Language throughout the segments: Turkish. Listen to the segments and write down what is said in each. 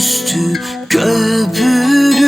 üstü köpürür.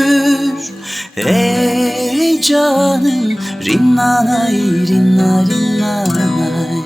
Ey canım rinnanay rinna rinnanay.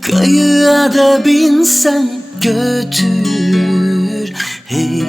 Kayığa da binsen götür Hey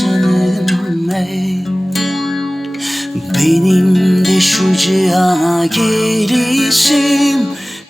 canım hey. Benim de şu cihana gelişim.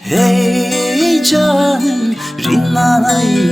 Hey canım Rinnanay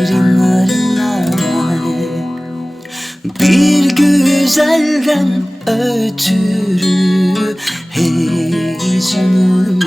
güzelden ötürü Hey canım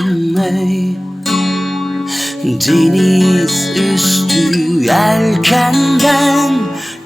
Deniz üstü yelkenden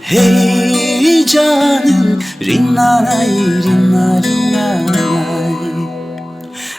Hey canım Rinnanay rinna rinnanay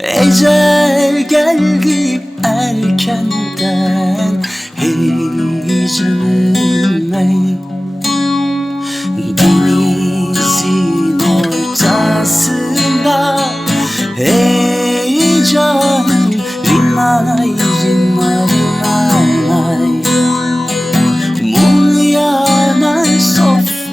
Ecel geldi erkenden Hey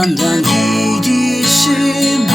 senden gidişim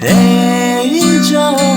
heyecan